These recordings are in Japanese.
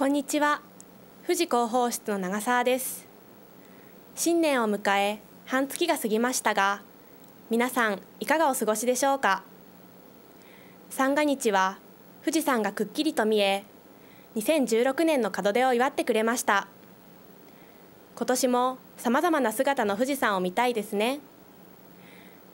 こんにちは。富士広報室の長澤です。新年を迎え半月が過ぎましたが皆さんいかがお過ごしでしょうか？三が日は富士山がくっきりと見え2016年の門出を祝ってくれました。今年もさまざまな姿の富士山を見たいですね。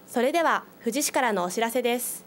それでは富士市からのお知らせです。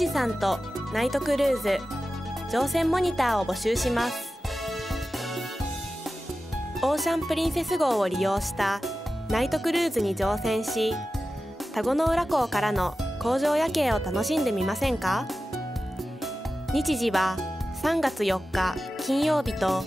士山とナイトクルーズ乗船モニターを募集します。オーシャンプリンセス号を利用したナイトクルーズに乗船し田子の浦港からの工場夜景を楽しんでみませんか？日時は3月4日金曜日と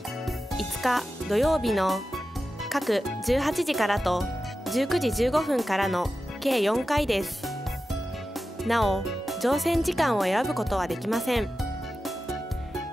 5日土曜日の各18時からと19時15分からの計4回です。なお乗船時間を選ぶことはできません。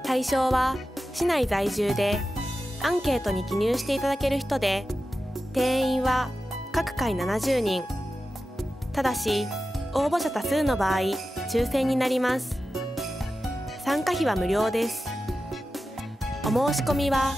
対象は市内在住でアンケートに記入していただける人で定員は各回70人。ただし応募者多数の場合抽選になります。参加費は無料です。お申し込みは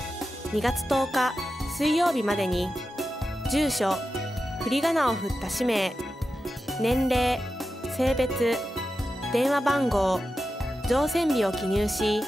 2月10日水曜日までに住所振り仮名を振った氏名年齢性別電話番号乗船日を記入し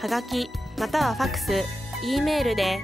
はがきまたはファクス E メールで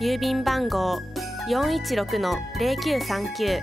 郵便番号416-0939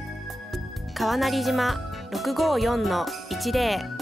川成島654-10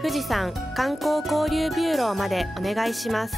富士山観光交流ビューローまでお願いします。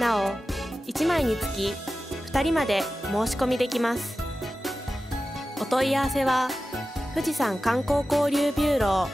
なお1枚につき2人まで申し込みできます。お問い合わせは富士山観光交流ビューロ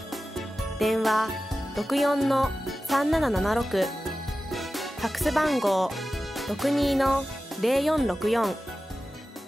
ー。電話64の3776ファックス番号62の0464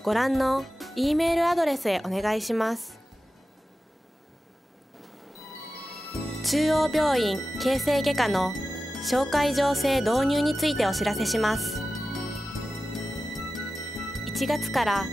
ご覧の E メールアドレスへお願いします。中央病院形成外科の紹介状制導入についてお知らせします。1月から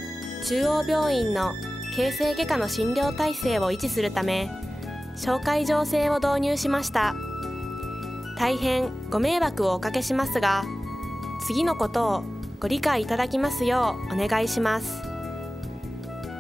中央病院の形成外科の診療体制を維持するため紹介状制を導入しました。大変ご迷惑をおかけしますが次のことをご理解いただきますようお願いします。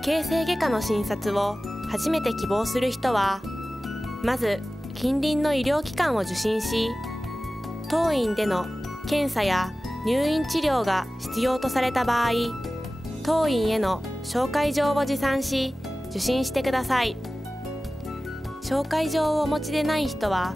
形成外科の診察を初めて希望する人はまず近隣の医療機関を受診し当院での検査や入院治療が必要とされた場合当院への紹介状を持参し受診してください。紹介状をお持ちでない人は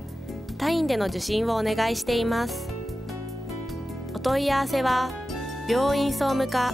他院での受診をお願いしています。お問い合わせは病院総務課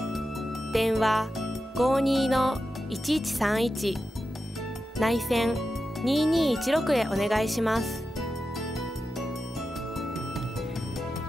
電話52の1131内線2216へお願いします。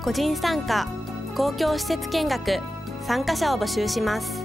個人参加公共施設見学参加者を募集します。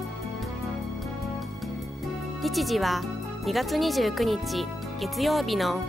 日時は2月29日月曜日の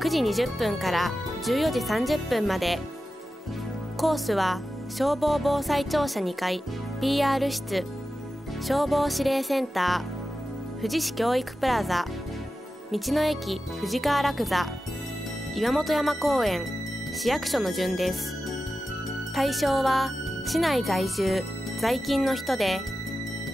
9時20分から14時30分まで。コースは消防防災庁舎2階 PR 室消防指令センター富士市教育プラザ道の駅富士川楽座岩本山公園市役所の順です。対象は市内在住在勤の人で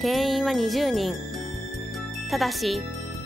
定員は20人。ただし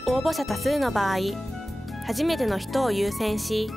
応募者多数の場合初めての人を優先し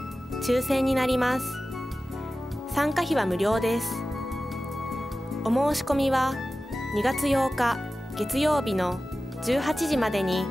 抽選になります。参加費は無料です。お申し込みは2月8日月曜日の18時までに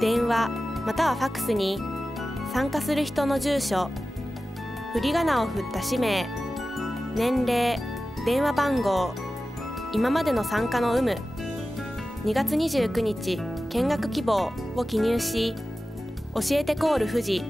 電話またはファクスに参加する人の住所振り仮名を振った氏名年齢電話番号今までの参加の有無2月29日見学希望を記入し教えてコール富士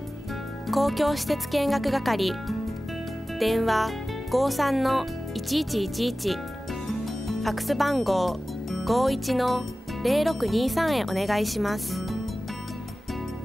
公共施設見学係電話53の1111ファクス番号51の0623へお願いします。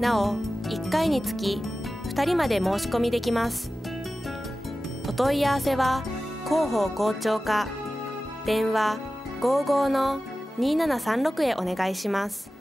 なお1回につき2人まで申し込みできます。お問い合わせは広報校長課電話55の2736へお願いします。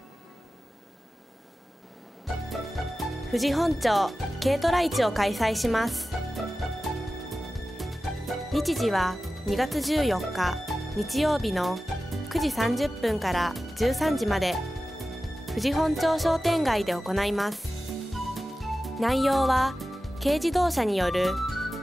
富士本町軽トラ市を開催します。日時は2月14日日曜日の9時30分から13時まで富士本町商店街で行います。内容は軽自動車による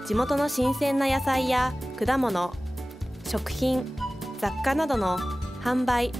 地元の新鮮な野菜や果物食品雑貨などの販売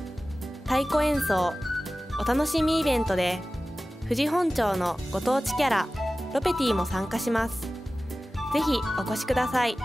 太鼓演奏お楽しみイベントで富士本町のご当地キャラロペティも参加します。ぜひお越しください。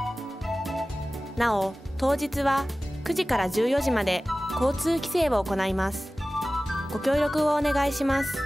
なお当日は9時から14時まで交通規制を行います。ご協力をお願いします。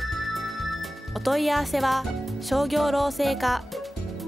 お問い合わせは商業労政課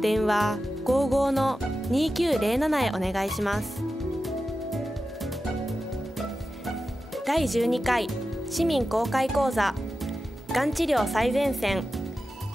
電話55の2907へお願いします。第12回市民公開講座がん治療最前線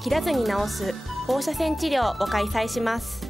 切らずに治す放射線治療を開催します。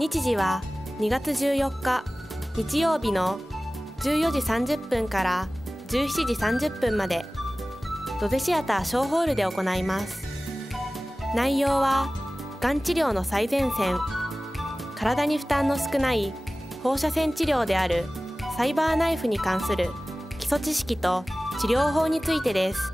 日時は2月14日日曜日の14時30分から17時30分までロゼシアター小ホールで行います。内容はがん治療の最前線体に負担の少ない放射線治療であるサイバーナイフに関する基礎知識と治療法についてです。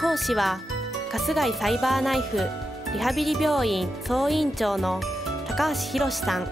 講師は春日井サイバーナイフリハビリ病院総院長の高橋博さん。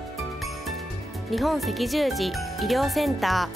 日本赤十字医療センタ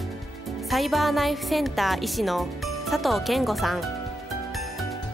ーサイバーナイフセンター医師の佐藤健吾さん。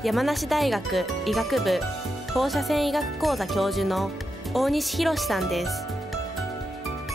山梨大学医学部放射線医学講座教授の大西博さんです。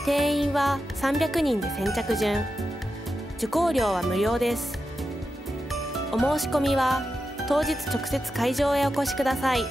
定員は300人で先着順。受講料は無料です。お申し込みは当日直接会場へお越しください。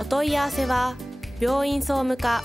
お問い合わせは病院総務課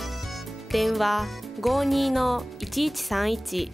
電話52の1131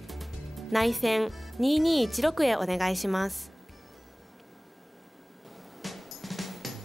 内線2216へお願いします。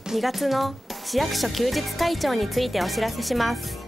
2月の市役所休日会長についてお知らせします。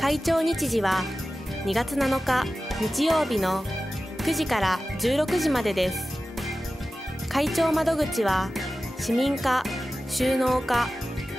会長日時は2月7日日曜日の9時から16時までです。会長窓口は市民課収納課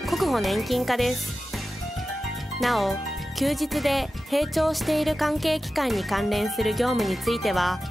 国保年金課です。なお休日で閉庁している関係機関に関連する業務については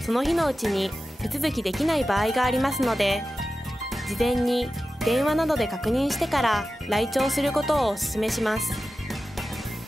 その日のうちに手続きできない場合がありますので事前に電話などで確認してから来庁することをお勧めします。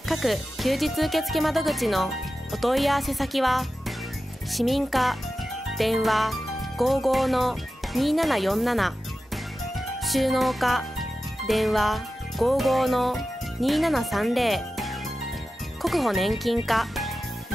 各休日受付窓口のお問い合わせ先は市民課電話55の2747収納課電話55の2730国保年金課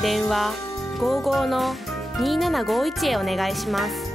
電話55の2751へお願いします。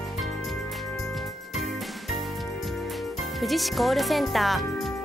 富士市コールセンタ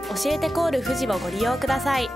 ー教えてコール富士をご利用ください。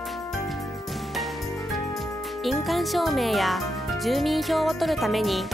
印鑑証明や住民票を取るために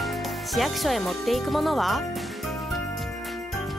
市役所へ持っていくものは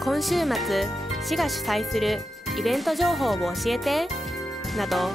今週末市が主催するイベント情報を教えてなど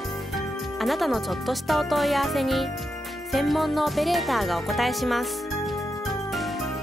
あなたのちょっとしたお問い合わせに専門のオペレーターがお答えします。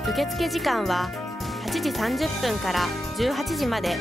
受付時間は8時30分から18時まで。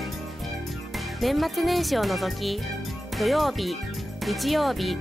年末年始を除き土曜日日曜日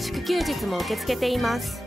祝休日も受け付けています。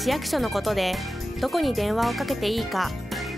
市役所のことでどこに電話をかけていいか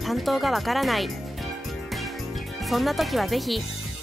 担当がわからない。そんな時はぜひ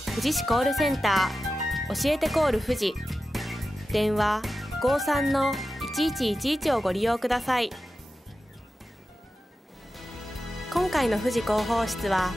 富士市コールセンター教えてコール富士電話53の1111をご利用ください。今回の富士広報室は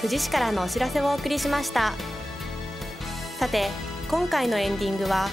富士市からのお知らせをお送りしました。さて今回のエンディングは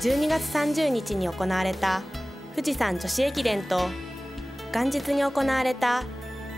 12月30日に行われた富士山女子駅伝と元日に行われた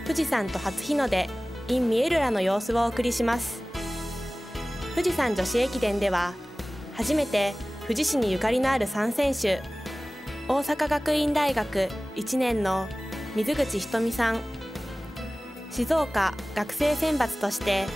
富士山と初日の出 in ミエルラの様子をお送りします。富士山女子駅伝では初めて富士市にゆかりのある3選手大阪学院大学1年の水口ひとみさん静岡学生選抜として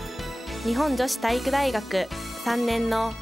日本女子体育大学3年の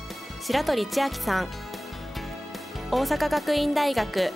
白鳥千秋さん大阪学院大学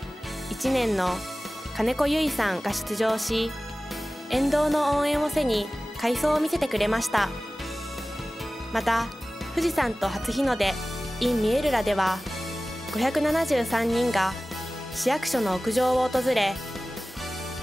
1年の金子結衣さんが出場し沿道の応援を背に快走を見せてくれました。また富士山と初日の出 in ミエルラでは573人が市役所の屋上を訪れ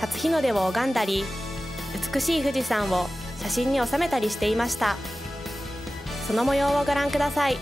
初日の出を拝んだり美しい富士山を写真に収めたりしていました。その模様をご覧ください。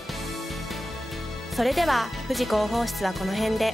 それでは富士広報室はこの辺で。